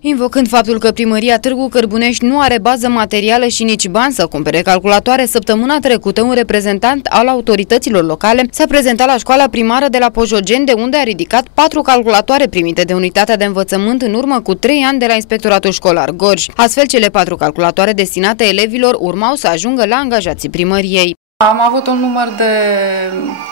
Invocând faptul că primăria Târgu Cărbunești nu are bază materială și nici bani să cumpere calculatoare, săptămâna trecută un reprezentant al autorităților locale s-a prezentat la școala primară de la Pojogen, de unde a ridicat patru calculatoare primite de unitatea de învățământ în urmă cu trei ani de la Inspectoratul Școlar Gorj. Astfel, cele patru calculatoare destinate elevilor urmau să ajungă la angajații primăriei. Am avut un număr de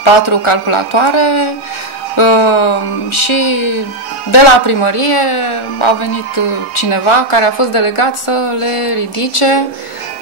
patru calculatoare uh, și de la primărie a venit cineva care a fost delegat să le ridice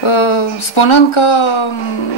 uh, spunând că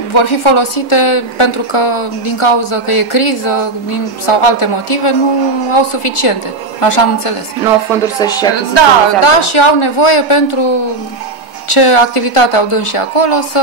vor fi folosite pentru că din cauza că e criză din, sau alte motive nu au suficiente. Așa am înțeles. Nu au fonduri să-și Da, da, și au nevoie pentru ce activitate au dâns și acolo să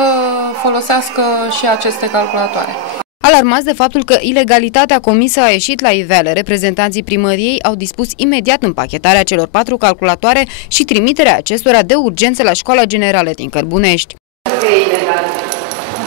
folosească și aceste calculatoare. Alarmați de faptul că ilegalitatea comisă a ieșit la iveală, reprezentanții primăriei au dispus imediat împachetarea celor patru calculatoare și trimiterea acestora de urgență la școala generală din Cărbunești.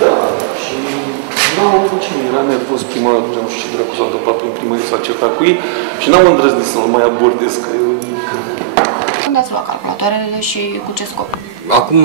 Da, și n-am avut cine, era nervos prima dată, nu știu ce dracu s-a întâmplat prin primărie, s-a certat cu ei și n-am îndrăznit să-l mai abordez, că Unde ați luat calculatoarele și cu ce scop? Acum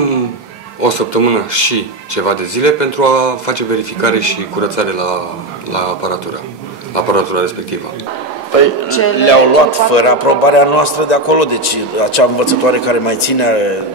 o săptămână și ceva de zile pentru a face verificare și curățare la, la aparatura, aparatura respectivă. Păi le-au luat fără aprobarea noastră de acolo, deci acea învățătoare care mai ține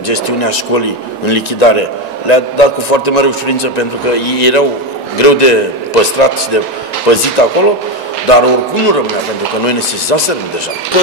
gestiunea școlii în lichidare le-a dat cu foarte mare ușurință pentru că ei erau greu de păstrat și de păzit acolo, dar oricum nu rămânea pentru că noi ne sesizaserăm deja. Că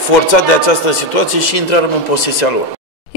forțat de această situație și intrarăm în posesia lor.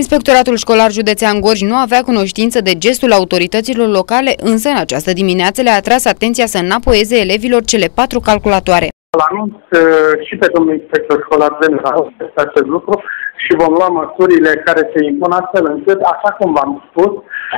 Inspectoratul școlar județean Gorj nu avea cunoștință de gestul autorităților locale, însă în această dimineață le-a atras atenția să înapoieze elevilor cele patru calculatoare. Anunț uh, și pe domnul inspector școlar general este acest lucru și vom lua măsurile care se impun astfel încât, așa cum v-am spus,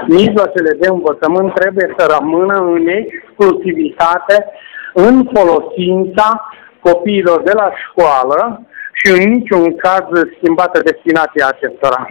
mijloacele de învățământ trebuie să rămână în exclusivitate în folosința copiilor de la școală și în niciun caz schimbată destinația acestora.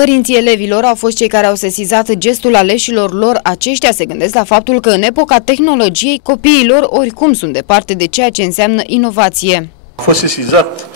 Părinții elevilor au fost cei care au sesizat gestul aleșilor lor. Aceștia se gândesc la faptul că în epoca tehnologiei copiii lor oricum sunt departe de ceea ce înseamnă inovație. A fost sesizat,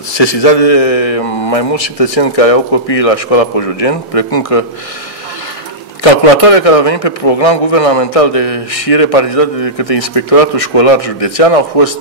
sesizat de mai mulți cetățeni care au copiii la școala Pojogen, precum că calculatoarele care au venit pe program guvernamental de, și repartizate de către Inspectoratul Școlar Județean au fost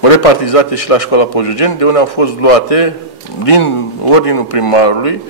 repartizate și la școala Pojogen, de unde au fost luate din ordinul primarului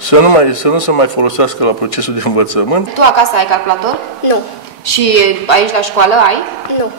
să nu, mai, să nu se mai folosească la procesul de învățământ. Tu acasă ai calculator? Nu. Și aici la școală ai? Nu.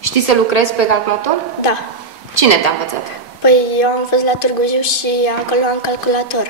Știi să lucrezi pe calculator? Da. Cine te-a învățat? Păi eu am fost la Târgu Jiu și acolo am calculator.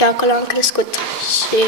Eu acolo am crescut și...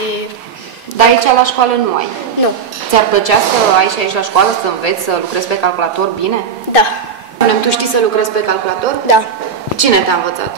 Dar aici la școală nu ai? Nu. Ți-ar plăcea să ai și aici la școală să înveți să lucrezi pe calculator bine? Da. Tu știi să lucrezi pe calculator? Da. Cine te-a învățat?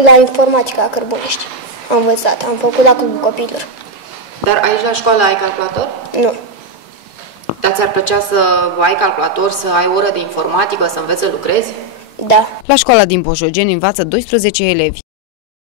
La informatica Cărbunești. Am învățat, am făcut la clubul copiilor. Dar aici la școală ai calculator? Nu. Dar ți-ar plăcea să ai calculator, să ai oră de informatică, să înveți să lucrezi? Da. La școala din Poșogeni învață 12 elevi.